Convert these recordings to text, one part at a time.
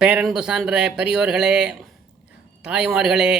பேரன்பு சான்ற பெரியோர்களே தாய்மார்களே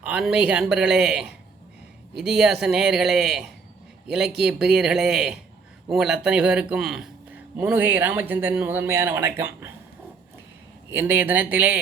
ஆன்மீக அன்பர்களே இதிகாச நேயர்களே இலக்கிய பிரியர்களே உங்கள் அத்தனை பேருக்கும் முனுகை ராமச்சந்திரன் முதன்மையான வணக்கம். இன்றைய தினத்திலே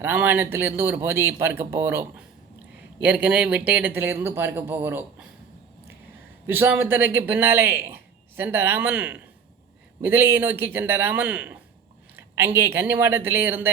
ராமாயணத்திலிருந்து ஒரு பகுதியை பார்க்க போகிறோம். ஏற்கனவே விட்ட இடத்திலிருந்து பார்க்க போகிறோம். விஸ்வாமித்திரருக்கு பின்னாலே சென்ற ராமன் மிதிலையை நோக்கி சென்ற ராமன் அங்கே கன்னிமாடத்திலே இருந்த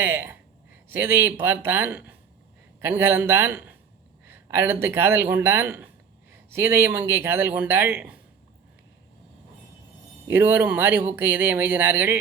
சீதையை பார்த்தான். கண்கலந்தான் அடுத்து காதல் கொண்டான். சீதையும் அங்கே காதல் கொண்டாள். இருவரும் மாரிபூக்க இதயம் எழுதினார்கள்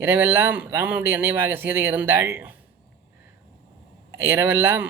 இரவெல்லாம் ராமனுடைய நினைவாக சீதை இருந்தாள். இரவெல்லாம்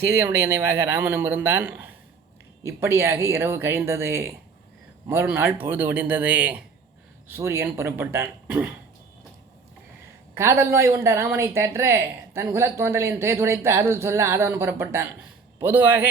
சீதையனுடைய நினைவாக ராமனும் இருந்தான். இப்படியாக இரவு கழிந்தது. மறுநாள் பொழுது ஒடிந்தது. சூரியன் புறப்பட்டான். காதல் நோய் உண்ட ராமனை தேற்ற தன் குலத்தோன்றலின் துயத்துடைத்து அருள் சொல்ல ஆதவன் புறப்பட்டான். பொதுவாக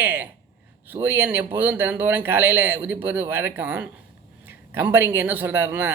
சூரியன் எப்போதும் தினந்தோறும் காலையில் உதிப்பது வழக்கம். கம்பர் இங்கே என்ன சொல்கிறாருன்னா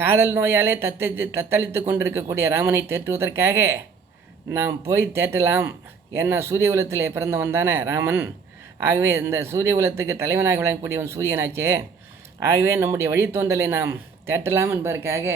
காதல் நோயாலே தத்தளித்து தத்தளித்து கொண்டிருக்கக்கூடிய ராமனை தேற்றுவதற்காக நாம் போய் தேற்றலாம் ஏன்னா சூரிய குலத்திலே பிறந்தவன் தானே ராமன். ஆகவே இந்த சூரிய குலத்துக்கு தலைவனாக விளங்கக்கூடியவன் சூரியனாச்சே. ஆகவே நம்முடைய வழித்தோன்றலை நாம் தேற்றலாம் என்பதற்காக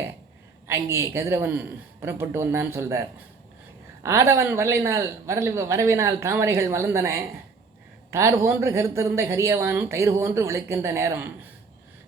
அங்கே கதிரவன் புறப்பட்டு வந்தான் சொல்கிறார் ஆதவன் வரலினால் வரலி வரவினால் தாமரைகள் மலர்ந்தன. தார் போன்று கருத்திருந்த கரியவானும் தயிர் போன்று விளக்கின்ற நேரம்.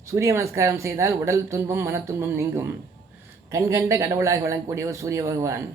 சூரிய நமஸ்காரம் செய்தால் உடல் துன்பம் மனத்துன்பம் நீங்கும். கண்கண்ட கடவுளாக விளங்கக்கூடியவர் சூரிய பகவான்.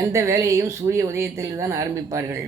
எந்த வேலையையும் சூரிய உதயத்தில் தான் ஆரம்பிப்பார்கள்.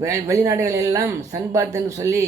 வெ வெளிநாடுகள் எல்லாம் சன்பாத் என்று சொல்லி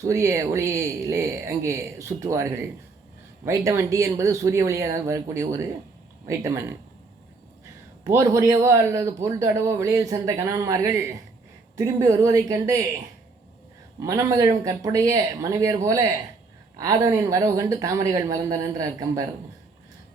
சூரிய ஒளியிலே அங்கே சுற்றுவார்கள். வைட்டமின் டி என்பது சூரிய ஒளியால் வரக்கூடிய ஒரு வைட்டமின். போர் புரியவோ அல்லது பொருட்டாடவோ வெளியில் சென்ற கணவன்மார்கள் திரும்பி வருவதைக் கண்டு மனமகிழும் கற்புடைய மனைவியர் போல ஆதவனின் வரவு கண்டு தாமரைகள் மலர்ந்தன என்றார் கம்பர்.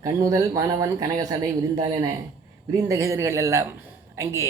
கண்ணுதல் மாணவன் கனகசடை விரிந்தால் என விரிந்த கதிர்கள் எல்லாம் அங்கே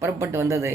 புறப்பட்டு வந்தது.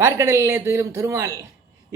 பார்க்கடலிலே துயிலும் திருமால்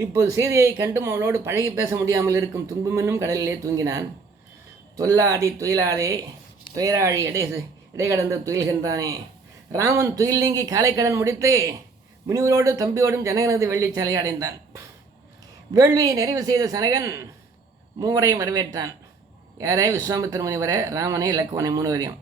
இப்போது சீதையை கண்டும் அவளோடு பழகி பேச முடியாமல் இருக்கும் துன்பமென்னும் கடலிலே தூங்கினான். தொல்லாதி துயிலாதே துயராழி இடை இடைகடந்து துயில்கின்றானே. ராமன் துயில் நீங்கி காலைக்கடன் முடித்து முனிவரோடு தம்பியோடும் ஜனகனது வெள்ளிச்சாலை அடைந்தான். வேள்வியை நிறைவு செய்த சனகன் மூவரையும் வரவேற்றான். யாரே விஸ்வாமித்திர முனிவரை ராமனை இலக்குவனை மூணுவரையும்.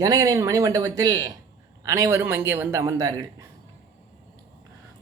ஜனகனின் மணிமண்டபத்தில் அனைவரும் அங்கே வந்து அமர்ந்தார்கள்.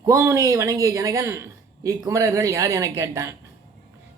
கோமுனியை வணங்கிய ஜனகன் இக்குமரர்கள் யார் என கேட்டான்.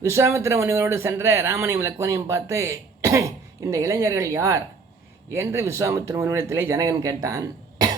விஸ்வாமித்திர முனிவரோடு சென்ற ராமனையும் லக்குவனையும் பார்த்து இந்த இளைஞர்கள் யார்? என்று விஸ்வாமித்திர முனிவரிடத்திலே ஜனகன் கேட்டான்.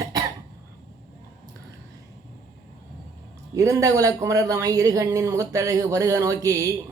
இருந்த குல குமரதமை இருகண்ணின் முகத்தழகு வருக நோக்கி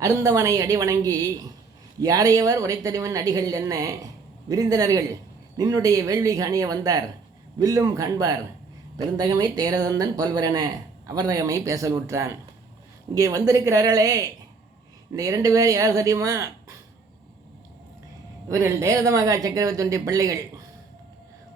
அருந்தவனை அடி வணங்கி யாரையவர் உரைத்தடிவன் அடிகள் என்ன? விருந்தினர்கள் நின்னுடைய வேள்வி காணிய வந்தார் வில்லும் காண்பார் பெருந்தகமை தேரதந்தன் பல்வரென அவர்தகமை பேசலூற்றான். இங்கே வந்திருக்கிறார்களே. இந்த இரண்டு பேர் யார் தெரியுமா? இவர்கள் தேரதமகா சக்கரவர்த்தியுடைய பிள்ளைகள்.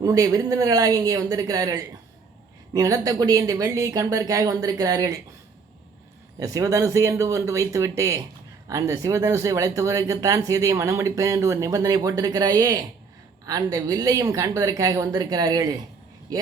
உன்னுடைய விருந்தினர்களாக இங்கே வந்திருக்கிறார்கள். நீ நடத்தக்கூடிய இந்த வெள்ளியை காண்பதற்காக வந்திருக்கிறார்கள். இந்த சிவதனுசு என்று ஒன்று வைத்துவிட்டு அந்த சிவதனுசை வளைத்தவருக்குத்தான் சீதையை மனமுடிப்பேன் என்று ஒரு நிபந்தனை போட்டிருக்கிறாயே. அந்த வில்லையும் காண்பதற்காக வந்திருக்கிறார்கள்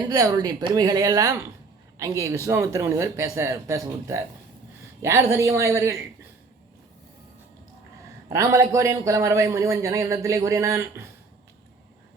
என்று அவருடைய பெருமைகளையெல்லாம் அங்கே விஸ்வாமித்திர முனிவர் பேச பேச விட்டார் யார் தெரியுமா இவர்கள்? ராமலக்கோரின் குலமரபை முனிவன் ஜனகண்டத்திலே கூறினான்.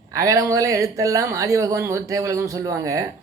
அகர முதல எழுத்தெல்லாம் ஆதி பகவான் முதற்றே உலகம் சொல்லுவாங்க.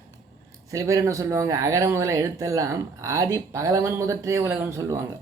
சில பேர் என்ன சொல்லுவாங்க? அகர முதல எழுத்தெல்லாம் ஆதி பகலவன் முதற்றே உலகம்னு சொல்லுவாங்க.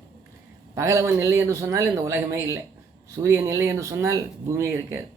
பகலவன் இல்லை என்று சொன்னால் இந்த உலகமே இல்லை. சூரியன் இல்லை என்று சொன்னால் பூமியே இருக்காது.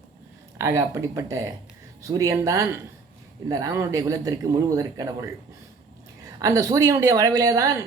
ஆக அப்படிப்பட்ட சூரியன்தான் இந்த ராமனுடைய குலத்திற்கு முழுவதற்கு கடவுள். அந்த சூரியனுடைய வரவிலே தான்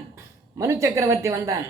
மனு சக்கரவர்த்தி வந்தான்.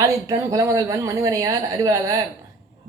ஆதித்தன் குலமுதல்வன் மனுவனையார் அறிவாதார்.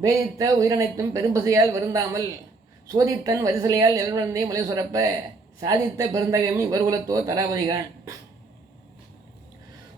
பேதித்த உயிரனைத்தும் பெரும்பசையால் வருந்தாமல் சோதித்தன் வரிசலையால் எல்வந்தை மலை சுரப்ப சாதித்த பெருந்தகமி வருகுலத்தோ தராபதிகான்.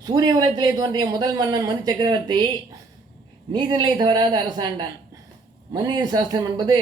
சூரிய குலத்திலே தோன்றிய முதல் மன்னன் மனு சக்கரவர்த்தி நீதிநிலை தவறாத அரசாண்டான். மன்னிதி சாஸ்திரம் என்பது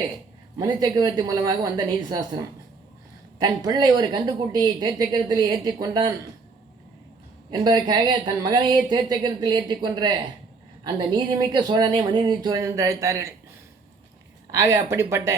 மனு சக்கரவர்த்தி மூலமாக வந்த நீதி சாஸ்திரம். தன் பிள்ளை ஒரு கன்றுக்குட்டியை தேர்ச்சக்கரத்தில் ஏற்றி கொண்டான். என்பதற்காக தன் மகனையே தேர்ச்சக்கரத்தில் ஏற்றிக்கொன்ற அந்த நீதிமிக்க சோழனை மனுநீதி சோழன் என்று அழைத்தார்கள். ஆக அப்படிப்பட்ட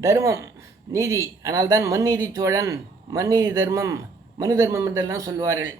தர்மம் நீதி ஆனால்தான் மந்நீதி சோழன் மந்நீதி தர்மம் மனு தர்மம் என்றெல்லாம் சொல்வார்கள்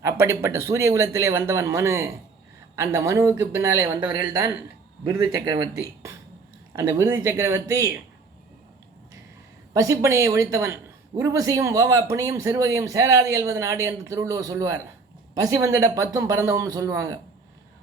அப்படிப்பட்ட சூரிய குலத்திலே வந்தவன் மனு அந்த மனுவுக்கு பின்னாலே வந்தவர்கள்தான் விருது சக்கரவர்த்தி. அந்த விருது சக்கரவர்த்தி பசிப்பணியை ஒழித்தவன். உருபசியும் ஓவாப்பணியும் சிறுவகையும் சேராது எழுவது நாடு என்று திருவள்ளுவர் சொல்லுவார். பசி வந்திட பத்தும் பறந்தவன் சொல்லுவாங்க.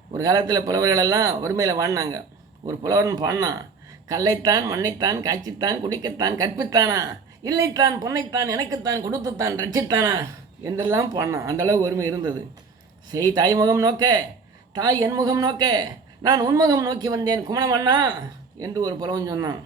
ஒரு காலத்தில் புலவர்களெல்லாம் வறுமையில் வாழ்னாங்க ஒரு புலவன் பாடினான் கல்லைத்தான் மண்ணைத்தான் காய்ச்சித்தான் குடிக்கத்தான் கற்பித்தானா? இல்லைத்தான் பொன்னைத்தான் எனக்குத்தான் கொடுத்துத்தான் ரட்சித்தானா? என்றெல்லாம் பாடினான். அந்த ஒருமை இருந்தது. செய் தாய்முகம் நோக்க தாய் என் முகம் நோக்க நான் உன்முகம் நோக்கி வந்தேன் குமணமண்ணா என்று ஒரு புலவன் சொன்னான்.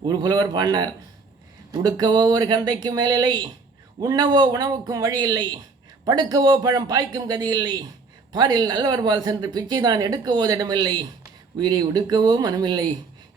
ஒரு புலவர் பாடினார். உடுக்கவோ ஒரு கந்தைக்கு மேலில்லை உண்ணவோ உணவுக்கும் வழி இல்லை படுக்கவோ பழம் பாய்க்கும் கதி இல்லை பாரில் நல்லவர் பால் சென்று பிச்சை தான் எடுக்கவோ இடமில்லை உயிரை உடுக்கவோ மனமில்லை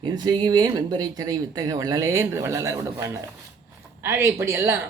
என் செய்குவேன் வெண்பரை சிறை வித்தக வள்ளலே என்று வள்ளலாரோடு பாடினார். ஆக இப்படி எல்லாம்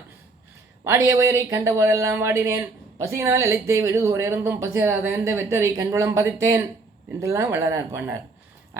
வாடிய உயிரை கண்ட போதெல்லாம் வாடினேன். பசியினால் இழைத்தே விடுதோர் இருந்தும் பசியாத எந்த வெற்றரை கண்டுளம் பதித்தேன் என்றெல்லாம் வள்ளலார் பாடினார்.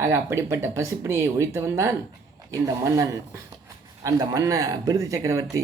ஆக அப்படிப்பட்ட பசிப்பினியை ஒழித்தவன் தான் இந்த மன்னன். அந்த மன்ன பிருது சக்கரவர்த்தி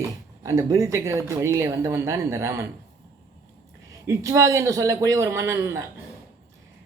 அந்த பிருது சக்கரவர்த்தி வழியிலே வந்தவன் தான் இந்த ராமன். இச்வாகு என்று சொல்லக்கூடிய ஒரு மன்னன் தான்.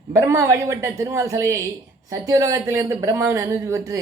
பிரம்மா வழிபட்ட திருமால் சிலையை சத்தியலோகத்திலிருந்து பிரம்மாவின் அனுமதி பெற்று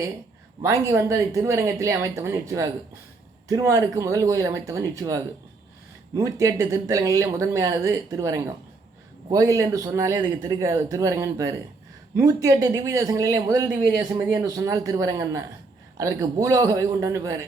வாங்கி வந்து அதை திருவரங்கத்திலே அமைத்தவன் இச்சுவாகு திருமாருக்கு முதல் கோயில் அமைத்தவன் இச்சுவாகு நூற்றி எட்டு திருத்தலங்களிலே முதன்மையானது திருவரங்கம். கோயில் என்று சொன்னாலே அதுக்கு திருக்க திருவரங்கன் பேர். நூற்றி எட்டு திவ்ய தேசங்களிலே முதல் திவ்ய தேசம் எது என்று சொன்னால் திருவரங்கம் தான். அதற்கு பூலோக வைகுண்டம்னு பேர்.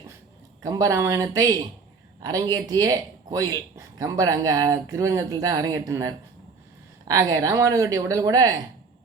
கம்பராமாயணத்தை அரங்கேற்றிய கோயில். கம்பர் அங்கே திருவரங்கத்தில் தான் அரங்கேற்றினார். ஆக ராமானுஜருடைய உடல் கூட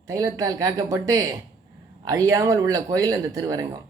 தைலத்தால் காக்கப்பட்டு அழியாமல் உள்ள கோயில் அந்த திருவரங்கம்.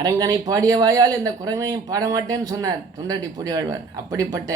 அரங்கனை பாடியவாயால் இந்த குரங்கனையும் பாடமாட்டேன்னு சொன்னார் தொண்டடி பொடியாழ்வார் அப்படிப்பட்ட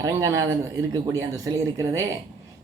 அரங்கநாதன் இருக்கக்கூடிய அந்த சிலை இருக்கிறதே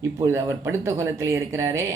இப்பொழுது அவர் படுத்த குலத்திலே இருக்கிறாரே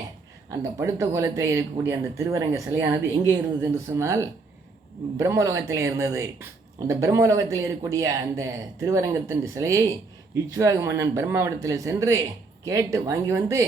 அந்த படுத்த கோலத்தில் இருக்கக்கூடிய அந்த திருவரங்க சிலையானது எங்கே இருந்தது என்று சொன்னால் பிரம்மலோகத்தில் இருந்தது. அந்த பிரம்மலோகத்தில் இருக்கக்கூடிய அந்த திருவரங்கத்தின் சிலையை இச்வாகு மன்னன் பிரம்மாவிடத்தில் சென்று கேட்டு வாங்கி வந்து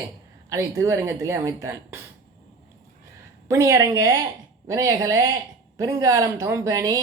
அதை திருவரங்கத்திலே அமைத்தான். பிணியரங்க வினயகல பெருங்காலம் தவம்பேணி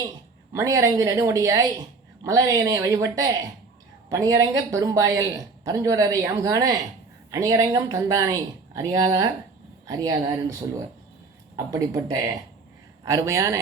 மணியரங்கு நெடுமுடியாய் மலரையனை வழிபட்ட பணியரங்க பெரும்பாயல் பரஞ்சோடரை யாம் காண அணியரங்கம் தந்தானை அறியாதார். அறியாதார் என்று சொல்லுவார். அப்படிப்பட்ட அருமையான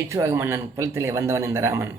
இச்சுவாக மன்னன் குலத்திலே வந்தவன் இந்த ராமன்.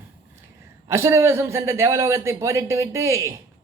அசுரவேசம் சென்ற தேவலோகத்தை போரிட்டு விட்டு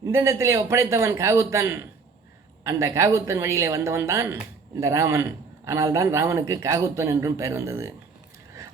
இந்திரத்திலே ஒப்படைத்தவன் காகுத்தன். அந்த காகுத்தன் வழியிலே வந்தவன் தான் இந்த ராமன். ஆனால் தான் ராமனுக்கு காகுத்தன் என்றும் பெயர் வந்தது.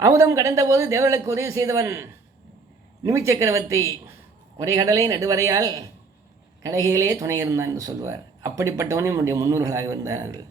அமுதம் கடந்தபோது தேவர்களுக்கு உதவி செய்தவன் நிமிச்சக்கரவர்த்தி குறைகடலை நடுவரையால் கடைகையிலே துணை இருந்தான் என்று சொல்வார். அப்படிப்பட்டவனே நம்முடைய முன்னோர்களாக இருந்தார்கள்.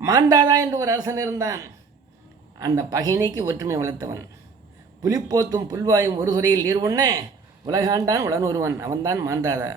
மாந்தாதா என்று ஒரு அரசன் இருந்தான். அந்த பகைனைக்கு ஒற்றுமை வளர்த்தவன். புலிப்போத்தும் புல்வாயும் ஒரு துறையில் நீர் உண்ண உலகாண்டான் உளனொருவன் அவன்தான் மாந்தாதா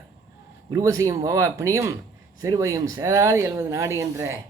உருவசியும் ஓவா பிணியும் சிறுவையும் சேராது எழுவது நாடு என்ற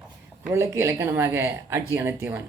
குரலுக்கு இலக்கணமாக ஆட்சி அணைத்தவன்.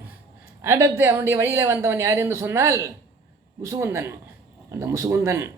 அடுத்து அவனுடைய வழியில் வந்தவன் யார் என்று சொன்னால் முசுகுந்தன். அந்த முசுகுந்தன்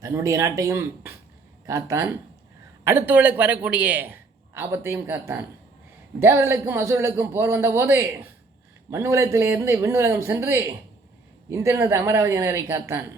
தன்னுடைய நாட்டையும் காத்தான். அடுத்தவர்களுக்கு வரக்கூடிய ஆபத்தையும் காத்தான். தேவர்களுக்கும் அசுரர்களுக்கும் போர் வந்தபோது மண்ணுலகத்திலிருந்து விண்ணுலகம் சென்று இந்திரனது அமராவதி நகரை காத்தான்.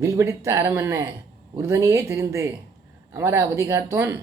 வில்பிடித்த அறமென்ன உறுதுணையே தெரிந்து அமராவதி காத்தோன்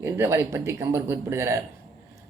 என்று அவரை பற்றி கம்பர் குறிப்பிடுகிறார்.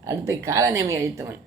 அடுத்து காலநேமி அழித்தவன்.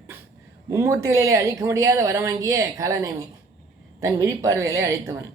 மும்மூர்த்திகளிலே அழிக்க முடியாத வரம் வாங்கிய காலநேமி தன் விழிப்பார்வையிலே அழித்தவன்.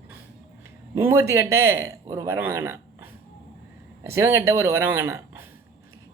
மும்மூர்த்தி கட்ட ஒரு வரம் வாங்கினான். சிவங்கிட்ட ஒரு வரம் வாங்கினான்.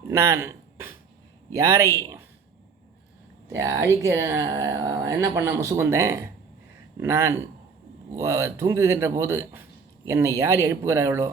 நான் யாரை? அழிக்க என்ன பண்ண முசுகுந்தேன்? நான் தூங்குகின்ற போது என்னை யார் எழுப்புகிறார்களோ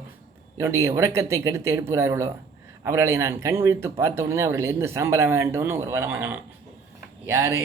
என்னுடைய உறக்கத்தை கெடுத்து எழுப்புகிறார்களோ அவர்களை நான் கண் விழித்து பார்த்த உடனே அவர்கள் இருந்து சாம்பல வேண்டும்னு ஒரு வரம் வாங்கணும். யார்?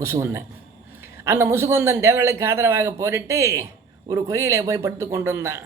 முசுகுந்தன். அந்த முசுகுந்தன் தேவர்களுக்கு ஆதரவாக போரிட்டு ஒரு கோயிலை போய் படுத்து கொண்டிருந்தான்.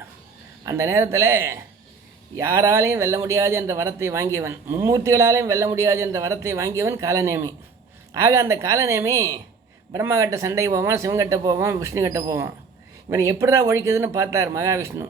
அந்த நேரத்தில் யாராலையும் வெல்ல முடியாது என்ற வரத்தை வாங்கியவன். மும்மூர்த்திகளாலையும் வெல்ல முடியாது என்ற வரத்தை வாங்கியவன் காலநேமி. ஆக அந்த காலநேமி பிரம்மா கட்ட சண்டை போவான் சிவங்கட்ட போவான் விஷ்ணு கிட்ட போவான். இவன் எப்படிடா ஒழிக்குதுன்னு பார்த்தார் மகாவிஷ்ணு.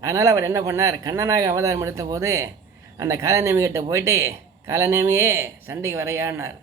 அதனால் அவர் என்ன பண்ணார்? கண்ணனாக அவதாரம் எடுத்த போது அந்த காலநேமி கிட்ட போயிட்டு காலநேமியே சண்டைக்கு வரையான்னார்.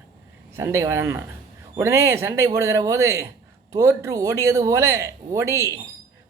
சண்டைக்கு வரேன்னா. உடனே சண்டை போடுகிற போது தோற்று ஓடியது போல ஓடி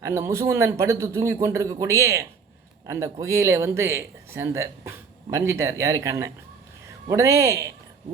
அந்த முசுகுந்தன் படுத்து தூங்கி கொண்டிருக்கக்கூடிய அந்த குகையில் வந்து சேர்ந்தார் மறைஞ்சிட்டார். யார்? கண்ணன். உடனே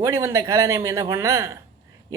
ஓடி வந்த காலநேமி என்ன பண்ணால்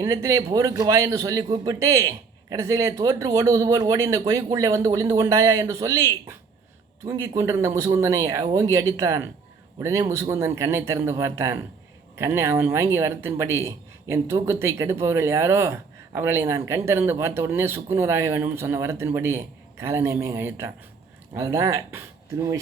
என்னத்திலே போருக்கு வா என்று சொல்லி கூப்பிட்டு கடைசியிலே தோற்று ஓடுவது போல் ஓடி இந்த கொய்க்குள்ளே வந்து ஒளிந்து கொண்டாயா என்று சொல்லி தூங்கிக் கொண்டிருந்த முசுகுந்தனை ஓங்கி அடித்தான். உடனே முசுகுந்தன் கண்ணை திறந்து பார்த்தான். கண்ணை அவன் வாங்கி வரத்தின்படி என் தூக்கத்தை கெடுப்பவர்கள் யாரோ அவர்களை நான் கண் திறந்து பார்த்த உடனே சுக்குநூறாக வேணும்னு சொன்ன வரத்தின்படி காலநேமையை அழித்தான். அதுதான் திருமணி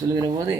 சொல்லுகிற போது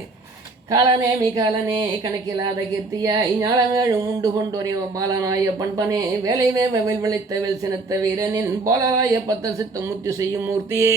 காலநேமி காலனே கணக்கில்லாத கீர்த்தியாய் ஞானமேழும் உண்டு கொண்டோரே பாலனாய பண்பனே வேலை வேவ வெல் விளைத்த வெல் சினத்த வீரனின் போலராய பத்த சித்த முத்தி செய்யும் மூர்த்தியே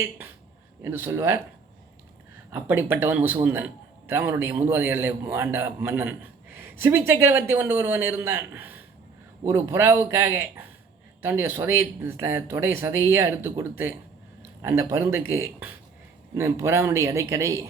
என்று சொல்வார். அப்படிப்பட்டவன் முசுகுந்தன் ராமருடைய முதுவாதிகளை ஆண்ட மன்னன். சிபி சக்கரவர்த்தி ஒன்று ஒருவன் இருந்தான். ஒரு புறாவுக்காக தன்னுடைய சொதையை தொடை சதையே அறுத்து கொடுத்து அந்த பருந்துக்கு புறாவினுடைய இடைக்கடை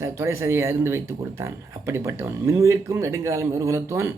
ச துறை சதையை அருந்து வைத்து கொடுத்தான். அப்படிப்பட்டவன் மின்னுயிர்க்கும் நெடுங்காலம் எதிர்கொலத்தோன்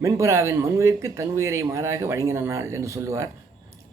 மின்புறாவின் மண்ணுயிர்க்கு தன் உயிரை மாறாக வழங்கின நாள் என்று சொல்லுவார்.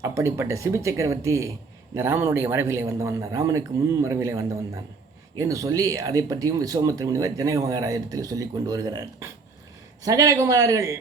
அப்படிப்பட்ட சிபி சக்கரவர்த்தி இந்த ராமனுடைய மரபிலே வந்தவன் தான் ராமனுக்கு முன் மரபிலே வந்தவன் தான் என்று சொல்லி அதை பற்றியும் விஸ்வமத்திர முனிவர் ஜனக மகாராஜத்தில் சொல்லி கொண்டு வருகிறார். சகரகுமாரர்கள்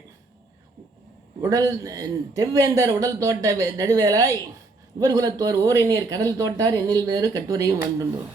உடல் தெவ்வேந்தர் உடல் தோட்ட வே- நடுவேலாய் இவர் குலத்தோர் ஓரை கடல் தோட்டார் எண்ணில் வேறு கட்டுரையும் வந்துள்ளோம்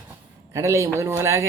கடலை முதன் முதலாக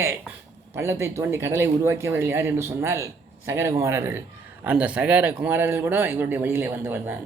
பள்ளத்தை தோண்டி கடலை உருவாக்கியவர்கள் யார் என்று சொன்னால் சகரகுமாரர்கள். அந்த சகர குமாரர்கள் கூட இவருடைய வழியிலே வந்தவர் தான்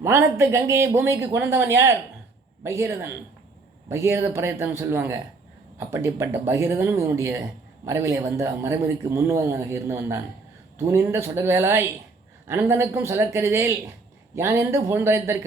வானத்து கங்கையை பூமிக்கு கொண்டவன் யார்? பகீரதன். பகீரத பிரயத்தனம் சொல்லுவாங்க. அப்படிப்பட்ட பகீரதனும் இவனுடைய மரபிலே வந்த மரபிற்கு முன்னுவனாக இருந்தவன் தான் தூணின்ற சுடர்வேலாய் அனந்தனுக்கும் சுழற்கரிதேல் யான் என்று போன்றதற்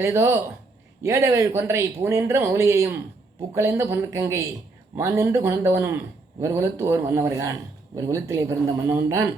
ஏடவேள் கொன்றை பூனின்ற மௌலியையும் பூக்களைந்த புனர்கங்கை மான் நின்று குணர்ந்தவனும் இவர் குலத்து ஓர் மன்னவர்கான் இவர் குலத்திலே பிறந்த மன்னவன் தான்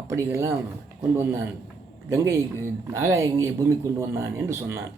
அப்படியெல்லாம் கொண்டு வந்தான். கங்கை நாகாயங்கையை கங்கையை பூமி கொண்டு வந்தான் என்று சொன்னான்.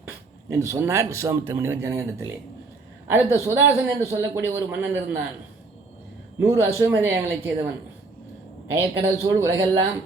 என்று சொன்னார் விஸ்வாமித்திர முனிவர் ஜனகண்டத்திலே அடுத்த சுதாசன் என்று சொல்லக்கூடிய ஒரு மன்னன் இருந்தான். நூறு அசுவமேதயங்களை செய்தவன். கயக்கடல் சூழ் உலகெல்லாம்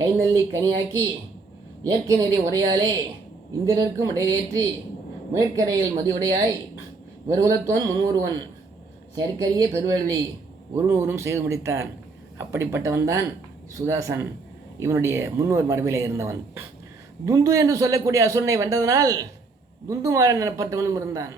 கை நெல்லி கனியாக்கி இயற்கை நெறி உரையாலே இந்திரருக்கும் இடையேற்றி மேற்கரையில் மதிவுடையாய் வருகுலத்தோன் முன்னூறுவன். செயற்கரிய பெருவேள்வி ஒரு நூறும் செய்து முடித்தான். அப்படிப்பட்டவன் தான் சுதாசன். இவனுடைய முன்னோர் மரபிலே இருந்தவன். துந்து என்று சொல்லக்கூடிய அசுரனை வென்றதனால் துந்துமாறன் எனப்பட்டவனும் இருந்தான்.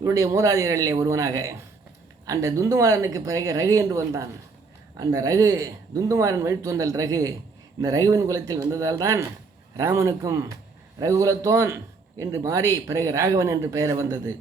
இவருடைய மூதாதையர்களிலே ஒருவனாக. அந்த துந்துமாறனுக்கு பிறகு ரகு என்று வந்தான். அந்த ரகு துந்துமாறன் வழித்தோன்றல் ரகு. இந்த ரகுவின் குலத்தில் வந்ததால் தான் ராமனுக்கும் ரகுகுலத்தோன் என்று மாறி பிறகு ராகவன் என்று பெயர் வந்தது.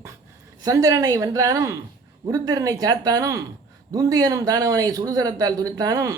சந்திரனை வென்றானும் உருத்திரனை சாத்தானும் துந்தியனும் தானவனை சுடுசரத்தால் துடித்தானும்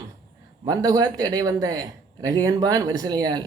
வந்தகுலத்து இடைவந்த ரகு என்பான் வரிசலையால்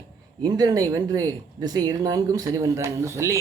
இந்திரனை வென்று திசை இரு நான்கும் சரிவென்றான் என்று சொல்லி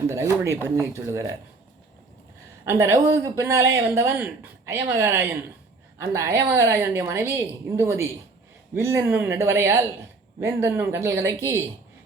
அந்த ரகுவுடைய பெருமையை சொல்லுகிறார். அந்த ரகுவுக்கு பின்னாலே வந்தவன் அயமகாராஜன் அந்த அயமகாராஜனுடைய மனைவி இந்துமதி. வில்லென்னும் நடுவரையால் வேந்தென்னும் கடல் கலக்கி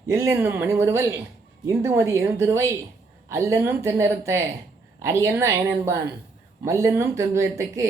எல்லென்னும் மணிமுறுவல் இந்துமதி எழுந்திருவை. அல்லென்னும் தென்னிறத்த அரியன்ன அயனென்பான்? மல்லென்னும் தென்துயத்துக்கு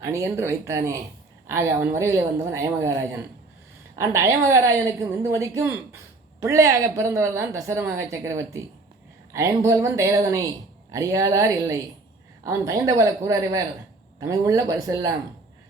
அணியென்று வைத்தானே. ஆக அவன் வரையிலே வந்தவன் அயமகாராஜன். அந்த அயமகாராஜனுக்கும் இந்துமதிக்கும் பிள்ளையாக பிறந்தவர் தான் தசரமாக சக்கரவர்த்தி. அயன்போல்வன் தைரதனை அறியாதார் இல்லை. அவன் பயந்த பல கூறறிவர் தமிழ்வுள்ள பரிசெல்லாம்.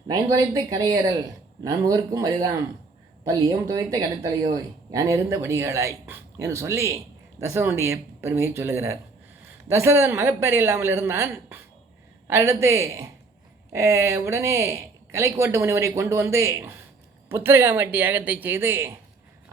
நயன்குறைத்து கரையேறல். நான் ஊருக்கும் அரிதாம் பல் ஏம் துவைத்த கடைத்தலையோய். யான் இருந்த படிகளாய் என்று சொல்லி தசரனுடைய பெருமையை சொல்லுகிறார். தசரதன் மகப்பேறு இல்லாமல் இருந்தான். அடுத்து உடனே கலைக்கோட்டு முனிவரை கொண்டு வந்து புத்திரகாமட்டி யாகத்தை செய்து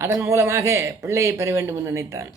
அதன் மூலமாக பிள்ளையை பெற வேண்டும் என்று நினைத்தான்.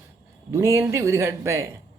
துணியின்றி உயிர்கற்ப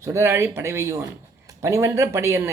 சுடராழி படைவையோன் பணிவென்ற படி என்ன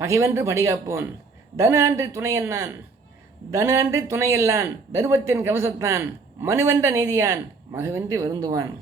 பகைவென்று படிகாப்போன் தனு அன்று துணையன்னான் தனு அன்று துணையல்லான் தருவத்தின் கவசத்தான் மனுவென்ற நீதியான் மகவென்று வருந்துவான்.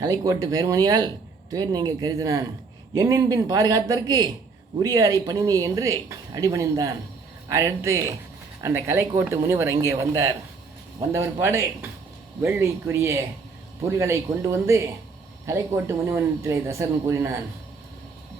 கலைக்கோட்டு பெருமணியால் துயர் நீங்க கருதினான். எண்ணின் பின் பாதுகாத்தற்கு அறை பணினி என்று அடிபணிந்தான். அடுத்து அந்த கலைக்கோட்டு முனிவர் அங்கே வந்தார். வந்தவர் பாடு வெள்ளிக்குரிய பொருள்களை கொண்டு வந்து கலைக்கோட்டு முனிவனத்திலே தசரன் கூறினான்.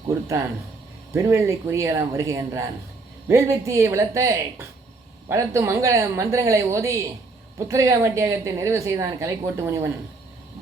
கொடுத்தான். பெருவெள்ளிக்குரியலாம் வருகை என்றான். வேள்வெத்தியை வளர்த்த வளர்த்து மங்கள மந்திரங்களை ஓதி புத்திரகாமட்டியாகத்தை நிறைவு செய்தான் கலைக்கோட்டு முனிவன்.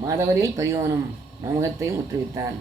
மாதவரில் பெரியவனும் மமகத்தையும் முற்றுவித்தான்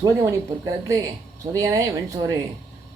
சோதிமணி பொற்களத்து சுதையனே வெண்சோறு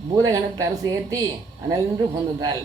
பூதகணத்து அரசு ஏற்றி அனலின்று பொந்ததால்.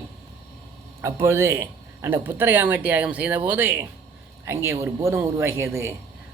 அப்பொழுது அந்த புத்திரகாமட்டி யாகம் செய்தபோது அங்கே ஒரு பூதம் உருவாகியது.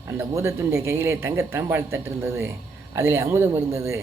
அந்த பூதத்தினுடைய கையிலே தங்க தாம்பாள் தட்டிருந்தது. அதில் அமுதம் இருந்தது.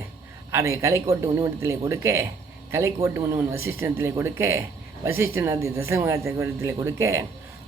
அதை கலைக்கோட்டு முனிவனத்திலே கொடுக்க கலைக்கோட்டு முனிவன் வசிஷ்டனத்திலே கொடுக்க வசிஷ்டன் அதை தசரமகா சக்கரவர்த்தியிலே கொடுக்க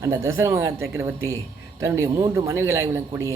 அந்த தசரமகா சக்கரவர்த்தி தன்னுடைய மூன்று மனைவிகளாக விளங்கக்கூடிய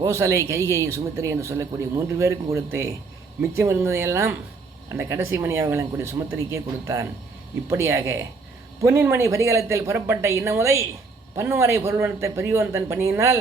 கோசலை கைகை சுமித்திரை என்று சொல்லக்கூடிய மூன்று பேருக்கும் கொடுத்து மிச்சம் இருந்ததையெல்லாம் அந்த கடைசி மணியாக விளங்கக்கூடிய சுமத்திரிக்கே கொடுத்தான். இப்படியாக பொன்னின் மணி பரிகாலத்தில் புறப்பட்ட இன்னமுதை பன்னுமறை பொருள்வனத்தை பெரியவன் தன் பணியினால்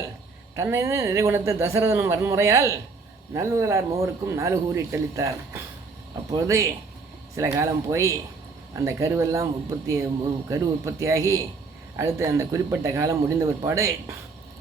தன்னை நிறைவனத்து தசரதனும் வரன்முறையால் நல்லுதலார் மூவருக்கும் நாலு கூறி தெளித்தார் அப்பொழுது சில காலம் போய் அந்த கருவெல்லாம் உற்பத்தி கரு உற்பத்தியாகி அடுத்து அந்த குறிப்பிட்ட காலம் முடிந்த பிற்பாடு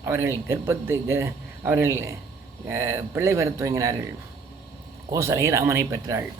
அவர்கள் கர்ப்பத்து க- அவர்கள் பிள்ளை பெற துவங்கினார்கள். கோசலை ராமனை பெற்றாள்.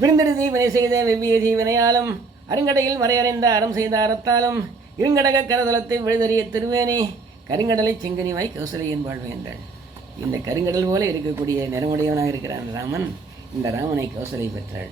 விருந்தெடுதி வினை செய்த வெவ்விய தீவினையாலும் அருங்கடையில் மறையறைந்த அறம் செய்த அறத்தாலும் இருங்கடக கரதளத்தை விழுதறிய திருவேணி கருங்கடலை செங்கனிவாய் கௌசலையின் வாழ்வேந்தாள் இந்த கருங்கடல் போல இருக்கக்கூடிய நிறமுடையவனாக இருக்கிறான் ராமன். இந்த ராமனை கௌசலை பெற்றாள்.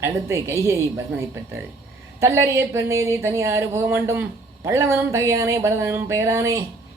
அடுத்து கைகையை பத்மனை பெற்றாள். தள்ளறிய பெண்ணெய்தி தனியாறு புகமண்டும் பல்லவனும் தகையானே பரதனும் பெயரானே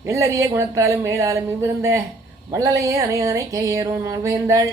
எள்ளறிய குணத்தாலும் மேலாலும் இவ்விருந்த வள்ளலையே அணையானை கேயேறுவன் வாழ்வேந்தாள்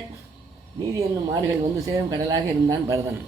நீதி என்னும் மாடுகள் வந்து சேரும் கடலாக இருந்தான் பரதன்.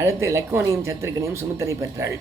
அடுத்து லக்குவனையும் சத்திருக்கனையும் சுமித்தரை பெற்றாள்.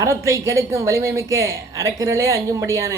அறத்தை கெடுக்கும் வலிமை மிக்க அறக்கிறளே அஞ்சும்படியான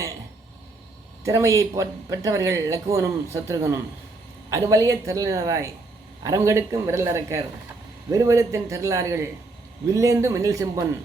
திறமையை பெற்றவர்கள் லக்குவனும் சத்ருகனும். அறுவலைய திரளினராய் அறம் கெடுக்கும் விரல் அரக்கர் வெறுவெறுத்தின் திரளார்கள் வில்லேந்து மின்னல் செம்பன்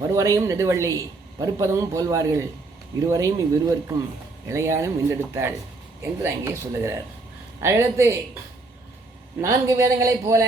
பருவரையும் நெடுவள்ளி பருப்பதமும் போல்வார்கள். இருவரையும் இவ்விருவருக்கும் இளையாளம் வென்றெடுத்தாள் என்று அங்கே சொல்லுகிறார். அடுத்து நான்கு வேதங்களைப் போல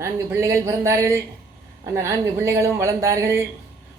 நான்கு பிள்ளைகள் பிறந்தார்கள். அந்த நான்கு பிள்ளைகளும் வளர்ந்தார்கள்.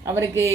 அவருக்கு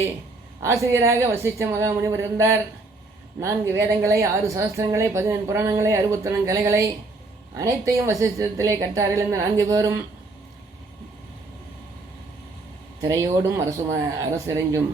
ஆசிரியராக வசிஷ்ட மகாமுனிவர் இருந்தார். நான்கு வேதங்களை ஆறு சாஸ்திரங்களை பதினெண் புராணங்களை அறுபத்தொன்னு கலைகளை அனைத்தையும் வசிஷ்டத்திலே கற்றார்கள். இந்த நான்கு பேரும் திரையோடும் அரசு அரசறிஞ்சும்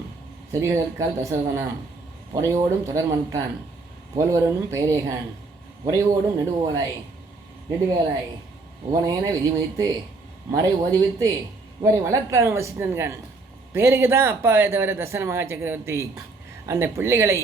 செடிகளற்கால் தசரதனாம். பொறையோடும் தொடர் மனத்தான். போல்வரனும் பெயரேகான். உறைவோடும் நெடுவோலாய் நெடுவேலாய் உவனேன விதிமதித்து மறை ஓதிவித்து இவரை வளர்த்தான் வசித்தன்கண் பேருக்கு தான் அப்பாவை தவிர தசன மகா சக்கரவர்த்தி அந்த பிள்ளைகளை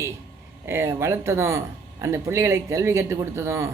வளர்த்ததும் அந்த பிள்ளைகளை கல்வி கற்றுக் கொடுத்ததும்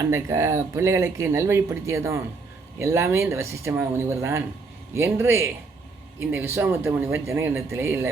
அந்த க பிள்ளைகளுக்கு நல்வழிப்படுத்தியதும் எல்லாமே இந்த வசிஷ்டமாக முனிவர் தான் என்று இந்த விஸ்வாமித்திர முனிவர் ஜனகண்டத்திலே இல்லை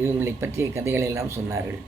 இவங்களை பற்றிய கதைகளை எல்லாம் சொன்னார்கள்.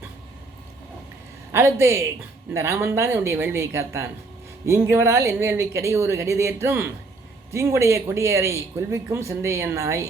அடுத்து இந்த ராமன் தான் என்னுடைய வேள்வியை காத்தான். இங்குவரால் என் வேள்வி கடையூறு கடிதேற்றும் தீங்குடைய கொடியேறை கொல்விக்கும் சிந்தையன் ஆய்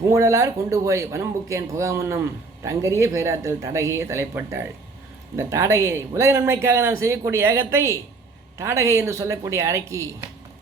பூடலார் கொண்டு போய் வனம்புக்கேன் புகாமன்னும் தங்கரிய பேராற்றல் தடகையே தலைப்பட்டாள். இந்த தாடகை உலக நன்மைக்காக நான் செய்யக்கூடிய ஏகத்தை தாடகை என்று சொல்லக்கூடிய அரைக்கி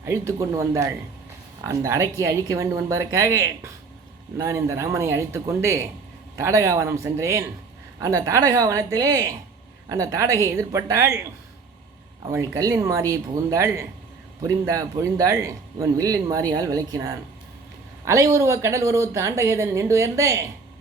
அழித்து கொண்டு வந்தாள். அந்த அரைக்கி அழிக்க வேண்டும் என்பதற்காக நான் இந்த ராமனை அழைத்து கொண்டு தாடகாவனம் சென்றேன். அந்த தாடகாவனத்திலே அந்த தாடகை எதிர்பட்டாள் அவள் கல்லின் மாறியை புகுந்தாள் புரிந்தா பொழிந்தாள் இவன் வில்லின் மாறியால் விளக்கினான். அலை உருவ கடல் உருவ தாண்டகேதன் நின்று உயர்ந்த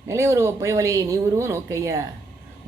நிலை உருவ புயவலையை நீ உருவ நோக்கையா?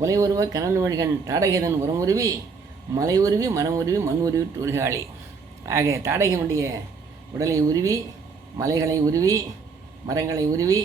உலை உருவ கணன் மொழிகன் தாடகதன் உரமுருவி மலை உருவி மனம் உருவி மண் உருவி டூர்காளி ஆக தாடகனுடைய உடலை உருவி மலைகளை உருவி மரங்களை உருவி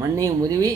மண்ணையும் உருவி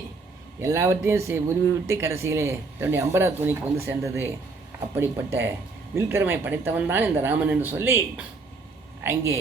எல்லாவற்றையும் உருவி விட்டு கடைசியிலே தன்னுடைய அம்பரா துணிக்கு வந்து சேர்ந்தது. அப்படிப்பட்ட வில்திறமை படைத்தவன் தான் இந்த ராமன் என்று சொல்லி அங்கே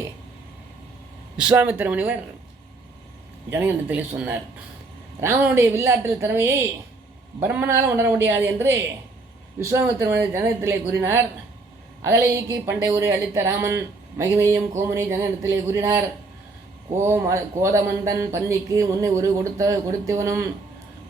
விஸ்வாமித்திர முனிவர் ஜனகண்டத்திலே சொன்னார். ராமனுடைய வில்லாற்றல் திறமையை பிரம்மனால் உணர முடியாது என்று விஸ்வாமித்திர முனிவர் ஜனகத்திலே கூறினார். அகலை நீக்கி பண்டை ஊரை அளித்த ராமன் மகிமையும் கோமனை ஜனகத்திலே கூறினார். கோம கோதமந்தன் பன்னிக்கு முன்னே ஒரு கொடுத்த கொடுத்தவனும்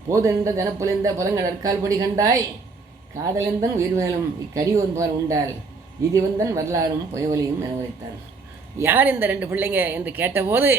போதென்ற ஜனப்புலிந்த புலங்கடற்கால் படி கண்டாய். காதலந்தன் உயிர்வேலும் இக்கரி ஒன்பார் உண்டால் இதுவந்தன் வரலாறும் புயவலியும் என வைத்தான் யார் இந்த ரெண்டு பிள்ளைங்க என்று கேட்டபோது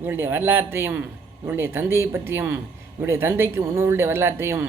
இவருடைய வரலாற்றையும் இவருடைய தந்தையை பற்றியும் இவருடைய தந்தைக்கு முன்னோருடைய வரலாற்றையும்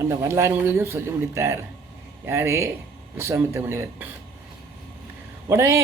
அந்த வரலாறு முழுவதும் சொல்லி முடித்தார். யாரே? விஸ்வாமித்த முனிவர் உடனே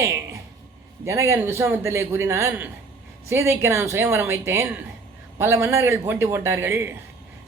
ஜனகன் விஸ்வாமித்திரலே கூறினான் சீதைக்கு நான் சுயமரம் வைத்தேன். பல மன்னர்கள் போட்டி போட்டார்கள்.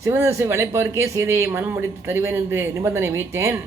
சிவதசை வளைப்பவர்க்கே சீதையை மனம் முடித்து தருவேன் என்று நிபந்தனை வைத்தேன்.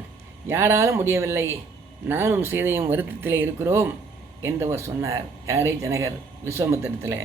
யாராலும் முடியவில்லை. நானும் சீதையும் வருத்தத்தில் இருக்கிறோம் என்றவர் சொன்னார். யாரை? ஜனகர். விஸ்வாமித்திரத்தில்.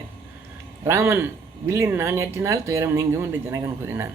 ராமன் வில்லின் நான் ஏற்றினால் துயரம் நீங்கும் என்று ஜனகன் கூறினான்.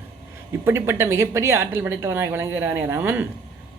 இப்படிப்பட்ட மிகப்பெரிய ஆற்றல் படைத்தவனாக விளங்குகிறானே ராமன்.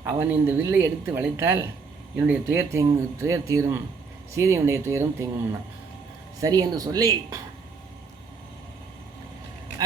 அவன் இந்த வில்லை எடுத்து வளைத்தால் என்னுடைய துயர் தீங்கு துயர் தீரும். சீதையுடைய துயரம் தான் சரி என்று சொல்லி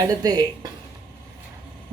அடுத்து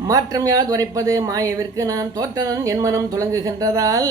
மாற்றம் யாது உரைப்பது மாயவிற்கு நான் தோற்றனன் என் மனம் துளங்குகின்றதால்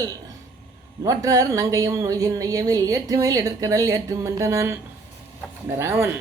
நோற்றனர் நங்கையும் நொய்தின் நெய்யவில் ஏற்றுமேல் எடுக்கடல் ஏற்றும் என்றனன் இந்த ராமன்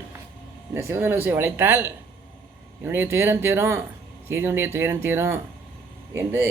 இந்த சிவதனுசை வளைத்தால் என்னுடைய துயரம் தீரும் சீதனுடைய துயரம் தீரும் என்று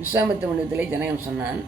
விஸ்வாமித்த மண்டலத்திலே ஜனகம் சொன்னான்.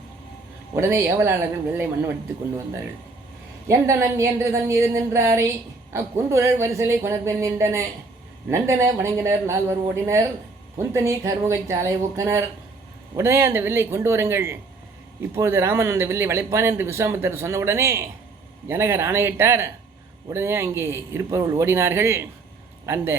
உடனே ஏவலாளர்கள் வெள்ளை மண்ணு வடித்து கொண்டு வந்தார்கள். என்றனன் என்று தன் எதிர் நின்றாரை? அக்குன்றுழல் வரிசலை கொணர்பெண் நின்றன. நந்தன வணங்கினர் நால்வர் ஓடினர். புந்தனி கருமுகச் சாலை ஊக்கனர். உடனே அந்த வில்லை கொண்டு வருங்கள். இப்பொழுது ராமன் அந்த வில்லை வளைப்பான் என்று விஸ்வாமித்தர் சொன்ன உடனே ஜனகர் ஆணையிட்டார். உடனே அங்கே இருப்பவர்கள் ஓடினார்கள். அந்த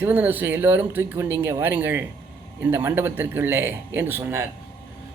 சிவந்தனசு எல்லோரும் தூக்கி கொண்டு இங்கே வாருங்கள். இந்த மண்டபத்திற்குள்ளே என்று சொன்னார்.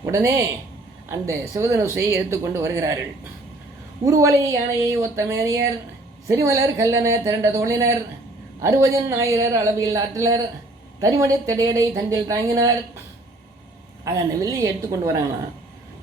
உடனே அந்த சிவதனுசையை எடுத்துக்கொண்டு வருகிறார்கள். உருவலை யானையை ஒத்த மேனியர் சிறுமலர் கல்லன திரண்ட தோழினர் அறுபதின் ஆயிரர் அளவில் ஆற்றலர் தரிமடை தடையடை தண்டில் தாங்கினார். ஆக அந்த வில்லையை எடுத்துக்கொண்டு வராங்களாம்.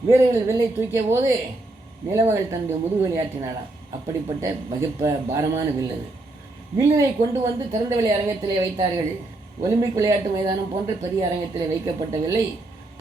வீரர்கள் வில்லை தூக்கிய போது நிலமகள் தன்னுடைய முதுகுவலி ஆற்றினாளாம். அப்படிப்பட்ட மிகப்ப பாரமான வில்லது வில்லினை கொண்டு வந்து திறந்த வெளி அரங்கத்திலே வைத்தார்கள். ஒலிம்பிக் விளையாட்டு மைதானம் போன்ற பெரிய அரங்கத்திலே வைக்கப்பட்ட வில்லை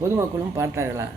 பொதுமக்களும் பார்த்தார்களாம்.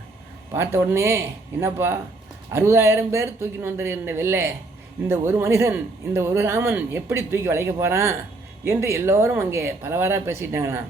பார்த்த உடனே என்னப்பா அறுபதாயிரம் பேர் தூக்கின்னு வந்திருந்த வெள்ளை இந்த ஒரு மனிதன் இந்த ஒரு ராமன் எப்படி தூக்கி வளைக்க போகிறான் என்று எல்லோரும் அங்கே பலவாராக பேசிட்டாங்களாம்.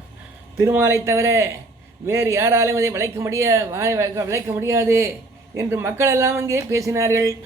திருமாலை தவிர வேறு யாராலும் இதை வளைக்க முடிய வாழை வளைக்க- வளைக்க முடியாது என்று மக்கள் எல்லாம் அங்கே பேசினார்கள்.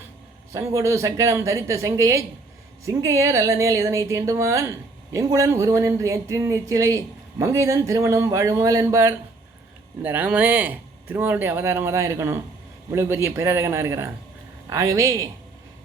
சங்கொடு சக்கரம் தரித்த செங்கையை சிங்கையர் அல்லனேல் இதனை தீண்டுவான். எங்குடன் ஒருவன் என்று ஏற்றின் இச்சிலை மங்கைதன் திருமணம் வாழுமால் என்பார். இந்த ராமனே திருமாவளுடைய அவதாரமாக தான் இருக்கணும். இவ்வளோ பெரிய பேரழகனாக இருக்கிறான். ஆகவே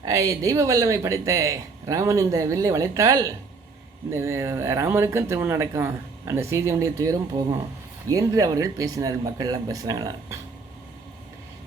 அஹ், தெய்வ வல்லமை படைத்த ராமன் இந்த வில்லை வளைத்தால் இந்த ராமனுக்கும் திருமணம் நடக்கும். அந்த செய்தியுடைய துயரும் போகும் என்று அவர்கள் பேசினார்கள். மக்கள்லாம் பேசுகிறாங்களாம்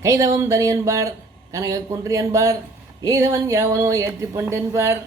கைதவம் தனி என்பார் கனக குன்று என்பார் எய்தவன் யாவனோ ஏற்றி என்பார்.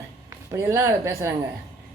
இப்படியெல்லாம் அவர் பேசுகிறாங்க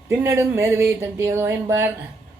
தின்னடும் மேருவையை தட்டியதோ என்பார்.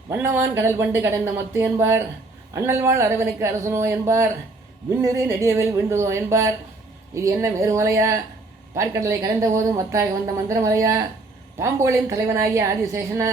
வண்ணவான் கடல் பண்டு கடந்த மத்து என்பார். அண்ணல்வாழ் அரவனுக்கு அரசனோ என்பார். விண்ணிறு நெடியவில் விழுந்ததோ என்பார். இது என்ன மேருமலையா? பார்க்கடலை கடைந்த போதும் மத்தாக வந்த மந்திரமலையா? பாம்போலின் தலைவனாகிய ஆதிசேஷனா?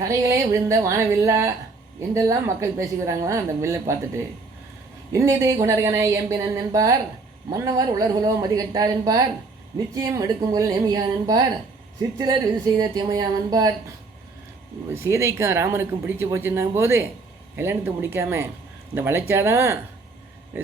தலைகளே விழுந்த வானவில்லா? என்றெல்லாம் மக்கள் பேசிக்கிறாங்களாம் அந்த வில்லை பார்த்துட்டு. இன்னிதை குணர்கனை எம்பினன் என்பார். மன்னவர் உலர்களோ மதிகட்டார் என்பார். நிச்சயம் எடுக்கும் முதல் நேமியான் என்பார். சித்திரர் இது செய்த தீமையாம் என்பார். சீதைக்கும் ராமனுக்கும் பிடிச்சு போச்சுருந்தாங்க போது கல்யாணத்தை முடிக்காமல் இந்த வளைச்சாதான்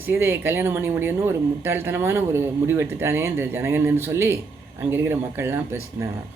சீதையை கல்யாணம் பண்ணி முடியும்னு ஒரு முட்டாள்தனமான ஒரு முடிவு எடுத்துட்டானே இந்த ஜனகன்னு சொல்லி அங்கே இருக்கிற மக்கள்லாம் பேசினாங்களாம்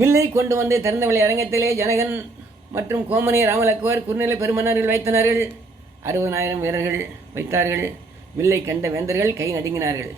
வில்லை கொண்டு வந்து திறந்தவெளி அரங்கத்திலே ஜனகன் மற்றும் கோமனி ராமலக்குவர் குறுநிலை பெருமன்னர்கள் வைத்தனர்கள் அறுபதாயிரம் வீரர்கள் வைத்தார்கள். வில்லை கண்ட வேந்தர்கள் கை நடுங்கினார்கள்.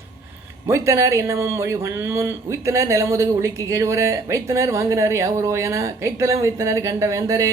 மொய்த்தனர் இன்னமும் மொழி முன் உய்த்தனர் நிலமுதுகு உலுக்கி கீழ்வர வைத்தனர் வாங்கினார் யாவரோ என கைத்தலம் வைத்தனர் கண்ட வேந்தரே.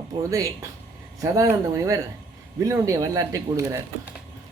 அப்பொழுது சதானந்த முனிவர் வில்லினுடைய வரலாற்றை கூடுகிறார்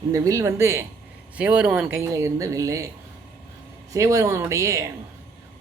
இந்த வில் வந்து சேவருமான் கையில் இருந்த வில்லு. சேவருமானுடைய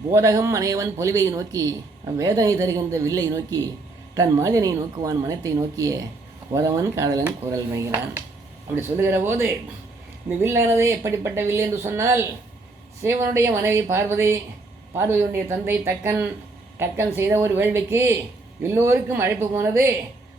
போதகம் அனைவன் பொலிவை நோக்கி வேதனை தருகின்ற வில்லை நோக்கி தன் மாதினை நோக்குவான் மனத்தை நோக்கிய உதவன் காதலன் குரல் மைகிறான் அப்படி சொல்லுகிற போது இந்த வில்லானது எப்படிப்பட்ட வில் என்று சொன்னால் சிவனுடைய மனைவி பார்வதி பார்வதியுடைய தந்தை தக்கன் தக்கன் செய்த ஒரு வேள்விக்கு எல்லோருக்கும் அழைப்பு போனது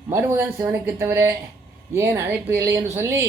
மருமகன் சிவனுக்கு தவிர ஏன் அழைப்பு இல்லை என்று சொல்லி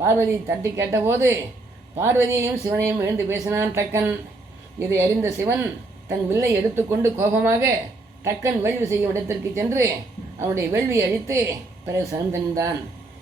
பார்வதி தட்டி கேட்டபோது பார்வதியையும் சிவனையும் எழுந்து பேசினான் தக்கன். இதை அறிந்த சிவன் தன் வில்லை எடுத்துக்கொண்டு கோபமாக டக்கன் வேள்வி செய்யும் இடத்திற்கு சென்று அவனுடைய வேள்வியை அழித்து பிறகு சினம் தனிந்தான்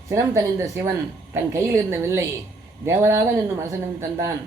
சினம் தணிந்த சிவன் தன் கையில் இருந்த வில்லை தேவராதன் என்னும் அரசனிடம் தந்தான்.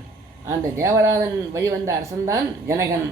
அந்த தேவராதன் வழிவந்த அரசன்தான் ஜனகன்.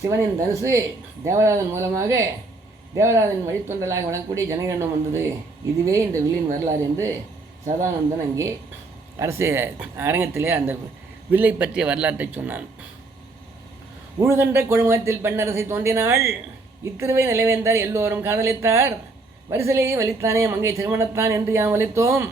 சிவனின் தனுசு தேவராதன் மூலமாக தேவராதன் வழித்தொண்டலாக வழங்கக்கூடிய ஜனகண்டம் வந்தது. இதுவே இந்த வில்லின் வரலாறு என்று சதானந்தன் அங்கே அரசு அரங்கத்திலே அந்த வில்லை பற்றிய வரலாற்றை சொன்னான். உழுகின்ற கொழுமுகத்தில் பெண்ணரசை தோன்றினாள். இத்திருவை நிலைவேந்தார் எல்லோரும் காதலித்தார். வரிசலையை வலித்தானே மங்கை திருமணத்தான் என்று யாம் வலித்தோம்.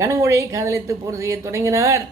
கனங்குழையை காதலித்து போர் செய்ய தொடங்கினார்.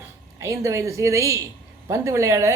ஐந்து வயது சீதை பந்து விளையாட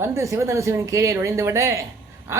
பந்து சிவதனுசுவின் கீழே நுழைந்துவிட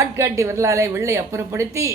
ஆட்காட்டி விரலாலே வெள்ளை அப்புறப்படுத்தி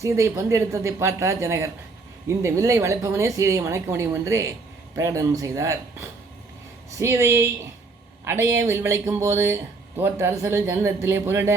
சீதை பந்து எடுத்ததை பார்த்தார் ஜனகர். இந்த வில்லை வளைப்பவனே சீதையை மணக்க முடியும் என்று பிரகடனம் செய்தார். சீதையை அடைய வில் விளைக்கும் போது தோற்ற அரசர்கள் ஜனனத்திலே புரட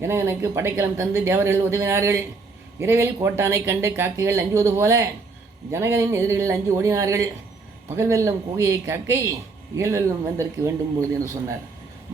ஜனகனுக்கு படைக்கலம் தந்து தேவர்கள் உதவினார்கள். இரவில் கோட்டானை கண்டு காக்கைகள் அஞ்சுவது போல ஜனகனின் எதிரிகள் அஞ்சு ஓடினார்கள். பகல் வெல்லும் குகையை காக்கை இயல்வெல்லும் வந்தற்கு வேண்டும் பொழுது என்று சொன்னார்.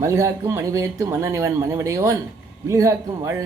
மல்காக்கும் மணிபெயர்த்து மன்னனிவன் மனைவிடையோன் விழுகாக்கும் வாழ்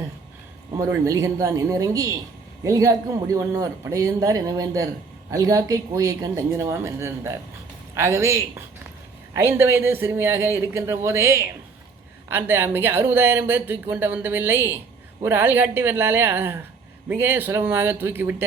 அமருள் மெலிகின்றான் என்னிறங்கி எல்காக்கும் முடிவன்னோர் படையிருந்தார் எனவேந்தர் அல்காக்கை கோயை கண்டு அஞ்சனமாம் என்றிருந்தார். ஆகவே ஐந்து வயது சிறுமியாக இருக்கின்ற போதே அந்த மிக அறுபதாயிரம் பேர் தூக்கி கொண்டு வந்தவில்லை. ஒரு ஆள்காட்டி வரலாலே மிக சுலபமாக தூக்கிவிட்ட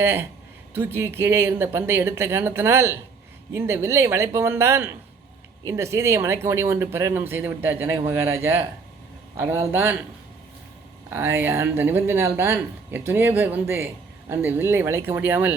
தூக்கி கீழே இருந்த பந்தை எடுத்த காரணத்தினால் இந்த வில்லை வளைப்பவன் தான் இந்த சீதையை மணக்க முடியும் என்று பிரகடனம் செய்துவிட்டார் ஜனக மகாராஜா. அதனால்தான் அந்த நிபந்தனையால்தான் எத்தனையோ பேர் வந்து அந்த வில்லை வளைக்க முடியாமல்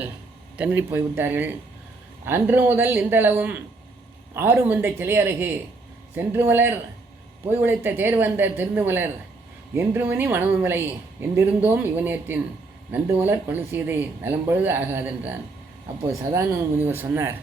திணறி போய்விட்டார்கள். அன்று முதல் இன்றளவும் ஆறும் இந்த சிலை அருகு சென்று மலர் போய் உழைத்த தேர் வந்த திருந்து மலர் என்றுமணி மனமுமில்லை என்றிருந்தோம் இவனேற்றின் நன்று மலர் கொண்டு செய்தை நலம்பொழுது ஆகாதென்றான். அப்போது சதானந்த முனிவர் சொன்னார்.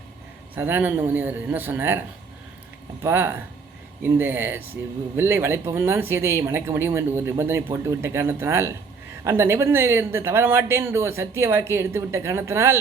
சதானந்த முனிவர் என்ன சொன்னார்? அப்பா இந்த வில்லை வளைப்பவன் தான் சீதையை மணக்க முடியும் என்று ஒரு நிபந்தனை போட்டுவிட்ட காரணத்தினால் அந்த நிபந்தனையிலிருந்து தவறமாட்டேன் என்று ஒரு சத்திய வாக்கை எடுத்துவிட்ட காரணத்தினால்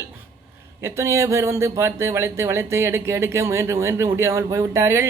எத்தனையோ பேர் வந்து பார்த்து வளைத்து வளைத்து எடுக்க எடுக்க முயன்று முயன்று முடியாமல் போய்விட்டார்கள்.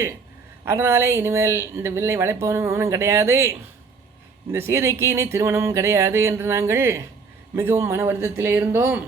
அதனாலே இனிமேல் இந்த வில்லை வளைப்பவனும் அவனும் கிடையாது. இந்த சீதைக்கு இனி திருமணமும் கிடையாது என்று நாங்கள் மிகவும் மன வருத்தத்திலே இருந்தோம்.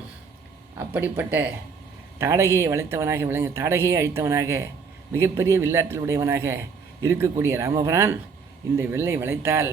அப்படிப்பட்ட தாடகையை வளைத்தவனாக விளங்க தாடகையை அழித்தவனாக மிகப்பெரிய வில்லாற்றல் உடையவனாக இருக்கக்கூடிய ராமபிரான் இந்த வெள்ளை வளைத்தால்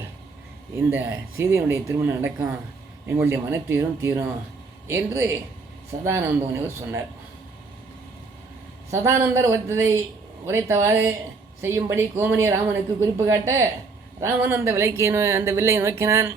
இந்த சீதையினுடைய திருமணம் நடக்கும். எங்களுடைய மனத்தீரும் தீரும் என்று சதானந்த முனிவர் சொன்னார். சதானந்தர் ஒருத்ததை உரைத்தவாறு செய்யும்படி கோமனி ராமனுக்கு குறிப்பு காட்ட ராமன் அந்த விலைக்கு அந்த வில்லை நோக்கினான்.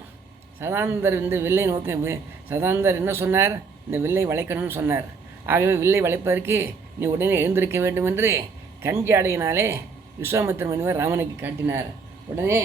சதானந்தர் இந்த வில்லை நோக்கி சதானந்தர் என்ன சொன்னார்? இந்த வில்லை வளைக்கணும்னு சொன்னார். ஆகவே வில்லை வளைப்பதற்கு நீ உடனே எழுந்திருக்க வேண்டும் என்று கஞ்சாடையினாலே விஸ்வாமித்திர முனிவர் ராமனுக்கு காட்டினார். உடனே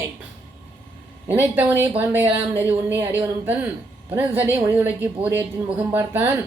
நினைத்தவனே பாண்டையலாம் நெறி உன்னே அறிவனும் தன் பிறந்தடி மொழியுலக்கி போரேற்றின் முகம் பார்த்தான்.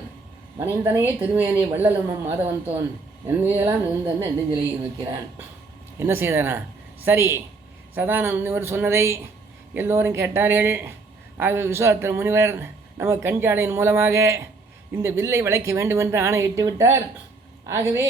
மனைந்தனையே திருமையனே வள்ளலனும் மாதவன் தோன். என்னையெல்லாம் நின்றன்னு நெஞ்சிலை வைக்கிறான் என்ன செய்தானா? சரி சதானந்த முனிவர் சொன்னதை எல்லோரும் கேட்டார்கள். ஆகவே விஸ்வாத்திர முனிவர் நம்ம கஞ்சாலையின் மூலமாக இந்த வில்லை வளைக்க வேண்டும் என்று ஆணையிட்டு விட்டார். ஆகவே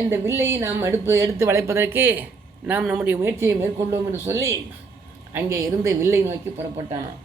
இந்த வில்லை நாம் எடுப்பு எடுத்து வளைப்பதற்கு நாம் நம்முடைய முயற்சியை மேற்கொண்டோம் என்று சொல்லி அங்கே இருந்து வில்லை நோக்கி புறப்பட்டானாம்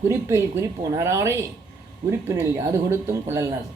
குறிப்பில் குறிப்பு உணராரை உறுப்பினில் யாது கொடுத்தும் கொள்ளலாம்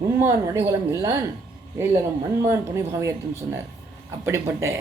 உண்மான் உடைகுலம் இல்லான் ஏழரும் மண்மான் புனைபாவையற்றும் சொன்னார். அப்படிப்பட்ட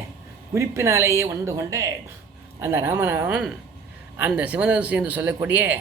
குறிப்பினாலேயே உணர்ந்து கொண்ட அந்த ராமநாதன் அந்த சிவதனுசு என்று சொல்லக்கூடிய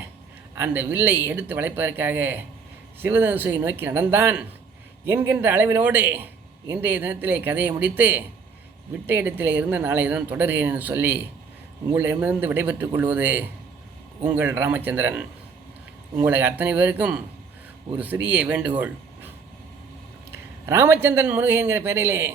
அந்த வில்லை எடுத்து வளைப்பதற்காக சிவதனுசை நோக்கி நடந்தான் என்கின்ற அளவிலோடு இன்றைய தினத்திலே கதையை முடித்து விட்ட இடத்தில் இருந்து நாளைய தினம் தொடர்கிறேன் என்று சொல்லி உங்களிடமிருந்து விடைபெற்றுக் கொள்வது உங்கள் ராமச்சந்திரன். உங்களுக்கு அத்தனை பேருக்கும் ஒரு சிறிய வேண்டுகோள். ராமச்சந்திரன் முருகை என்கிற பெயரிலே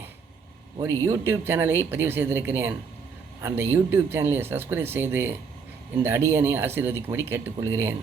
ஒரு யூடியூப் சேனலை பதிவு செய்திருக்கிறேன். அந்த யூடியூப் சேனலை சப்ஸ்கிரைப் செய்து இந்த அடியனை ஆசீர்வதிக்கும்படி கேட்டுக்கொள்கிறேன்.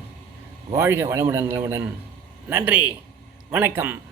வாழ்க வளமுடன் நலமுடன். நன்றி. வணக்கம்.